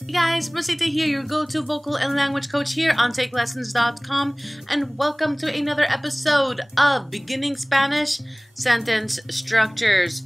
Hey guys, Rosita here, your go-to vocal and language coach here on TakeLessons.com and welcome to another episode of Beginning Spanish Sentence Structures.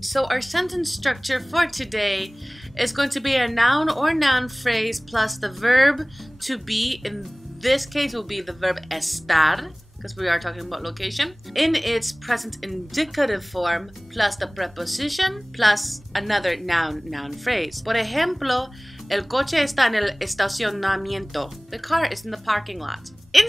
So our sentence structure for today is going to be a noun or noun phrase plus the verb to be. In this case will be the verb estar because we are talking about location, in its present indicative form plus the preposition plus another noun noun phrase. Por ejemplo, el coche está en el estacionamiento. The car is in the parking lot. In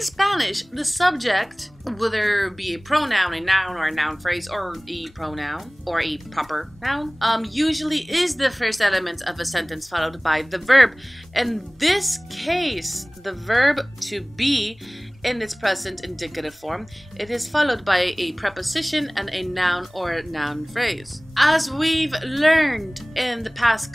Spanish, the subject, whether it be a pronoun, a noun, or a noun phrase, or a pronoun, or a proper noun, um, usually is the first element of a sentence followed by the verb. In this case, the verb to be in its present indicative form, it is followed by a preposition and a noun or noun phrase. As we've learned in the past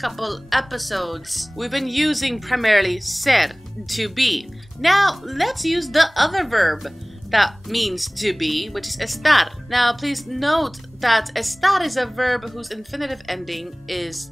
couple episodes, we've been using primarily ser, to be. Now, let's use the other verb that means to be, which is estar. Now, please note that estar is a verb whose infinitive ending is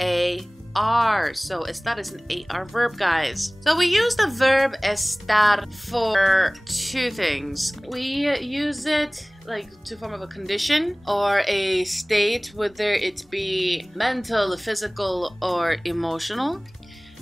a are. So estar is an AR verb, guys. So we use the verb estar for two things. We use it like to form of a condition or a state, whether it be mental, physical, or emotional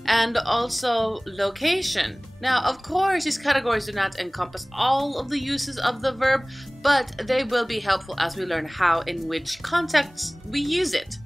and also location. Now, of course, these categories do not encompass all of the uses of the verb, but they will be helpful as we learn how in which contexts we use it.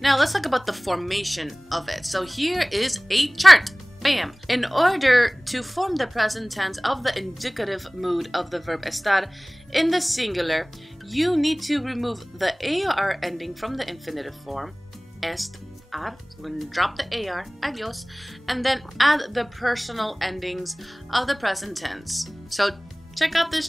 Now let's talk about the formation of it. So here is a chart. Bam! In order to form the present tense of the indicative mood of the verb estar in the singular, you need to remove the AR ending from the infinitive form, est ar, so we're to drop the AR, adios, and then add the personal endings of the present tense. So check out this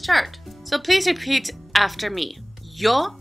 chart. So please repeat after me. Yo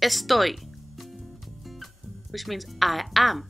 estoy which means I am.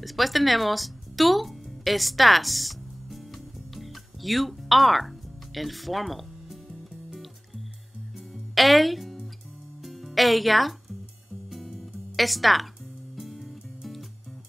Después tenemos tú estás. You are, informal. Él, ella, está.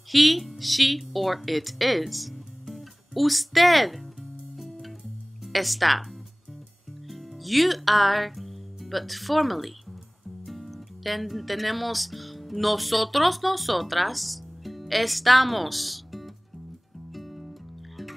He, she, or it is. Usted está. You are, but formally. Then tenemos nosotros, nosotras, estamos.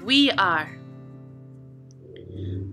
We are.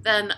Then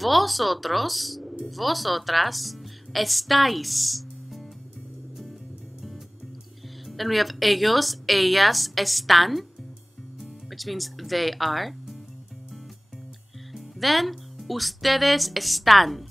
vosotros, vosotras, estáis. Then we have ellos, ellas, están, which means they are. Then ustedes están.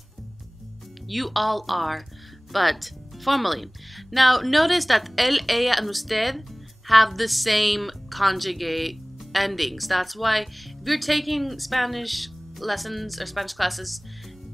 You all are, but formally. Now, notice that el, ella, and usted have the same conjugate endings. That's why if you're taking Spanish lessons or Spanish classes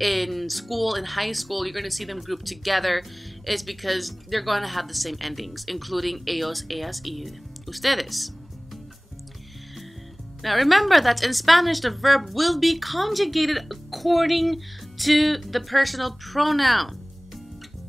in school, in high school, you're going to see them grouped together is because they're going to have the same endings, including ellos, ellas, y ustedes. Now remember that in Spanish, the verb will be conjugated according to the personal pronoun.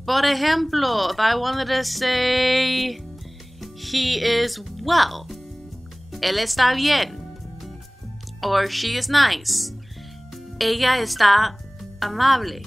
Por ejemplo, if I wanted to say he is well, él está bien, or she is nice, ella está amable.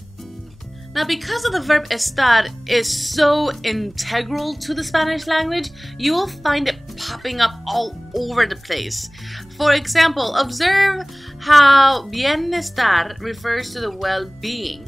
Now, because of the verb estar is so integral to the Spanish language, you will find it popping up all over the place. For example, observe how bienestar refers to the well being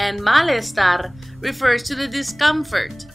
and malestar refers to the discomfort.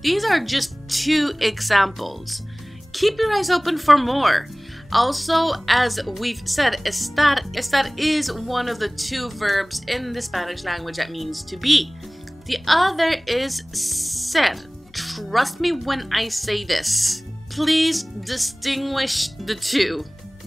These are just two examples. Keep your eyes open for more. Also, as we've said, estar, estar is one of the two verbs in the Spanish language that means to be. The other is ser. Trust me when I say this. Please distinguish the two.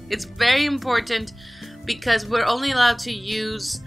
It's very important because we're only allowed to use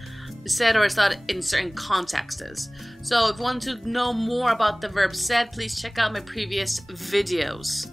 said or said in certain contexts. So if you want to know more about the verb ser, please check out my previous videos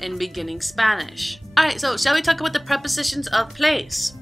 in beginning Spanish. Alright, so shall we talk about the prepositions of place?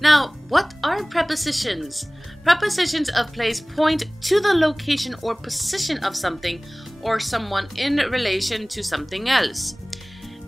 Now, what are prepositions? Prepositions of place point to the location or position of something or someone in relation to something else.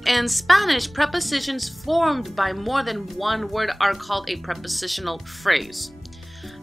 In Spanish, prepositions formed by more than one word are called a prepositional phrase.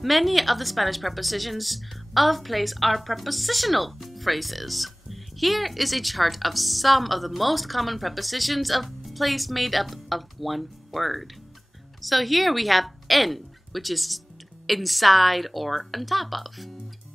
Many of the Spanish prepositions of place are prepositional phrases. Here is a chart of some of the most common prepositions of place made up of one word. So here we have en, which is inside or on top of.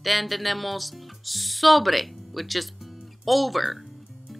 Then tenemos sobre, which is over,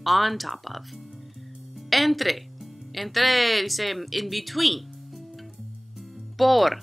on top of. Entre, entre dice in between. Por,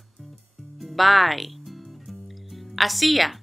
by. Hacia,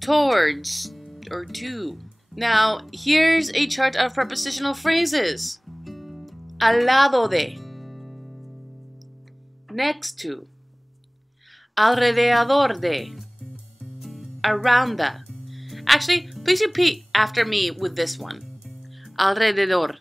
towards or to. Now, here's a chart of prepositional phrases. Al lado de. Next to. Alrededor de. Around the. Actually, please repeat after me with this one. Alrededor.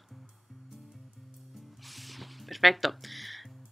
Perfecto.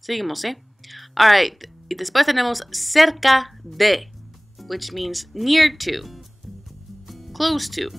Seguimos, ¿eh? Alright. Y después tenemos cerca de, which means near to, close to.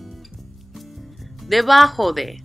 Debajo de,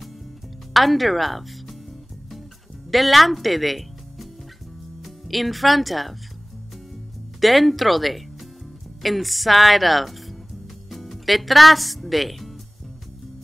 under of. Delante de, in front of. Dentro de, inside of. Detrás de,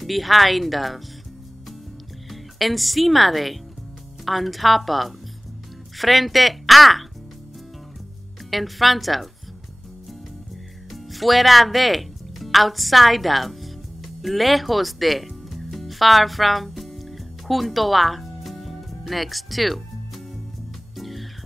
behind of. Encima de, on top of. Frente a, in front of. Fuera de, outside of. Lejos de, far from. Junto a, next to.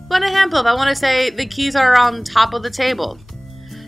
One example, if I want to say the keys are on top of the table.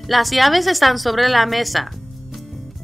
Las llaves están sobre la mesa.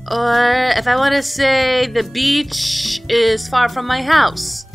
Or if I want to say the beach is far from my house.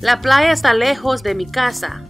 La playa está lejos de mi casa.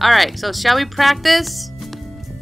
Alright, so shall we practice?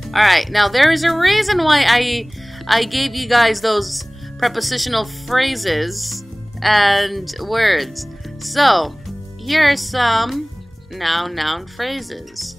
Alright, now there is a reason why I I gave you guys those prepositional phrases and words. So, here are some noun noun phrases.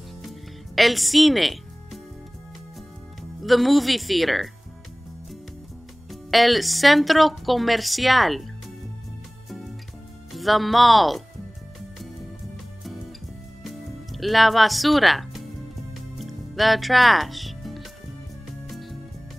El cine. The movie theater. El centro comercial. The mall. La basura. The trash.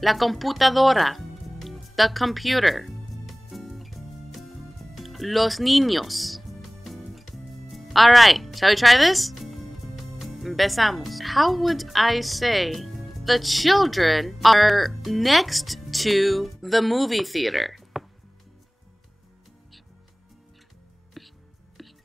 La computadora. The computer. Los niños. Alright, shall we try this? Empezamos. How would I say the children are next to the movie theater?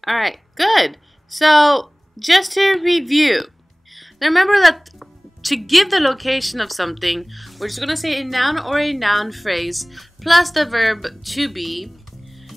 Alright, good. So, just to review, remember that to give the location of something, we're just going to say a noun or a noun phrase plus the verb to be,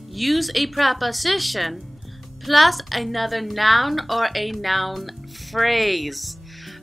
use a preposition plus another noun or a noun phrase.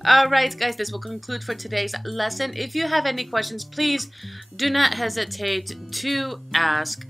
Alright guys, this will conclude for today's lesson. If you have any questions, please do not hesitate to ask.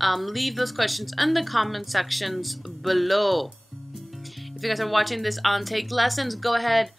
Um, leave those questions in the comment sections below. If you guys are watching this on Take Lessons, go ahead,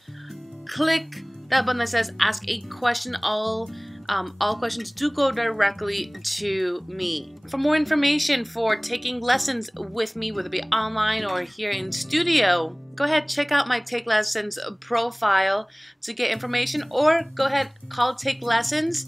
click that button that says ask a question. All um, all questions do go directly to me. For more information for taking lessons with me, whether it be online or here in studio, go ahead check out my Take Lessons profile to get information or go ahead call Take Lessons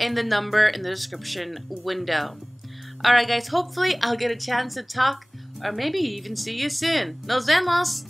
in the number in the description window. Alright guys, hopefully I'll get a chance to talk or maybe even see you soon. Nos vemos!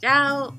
Ciao!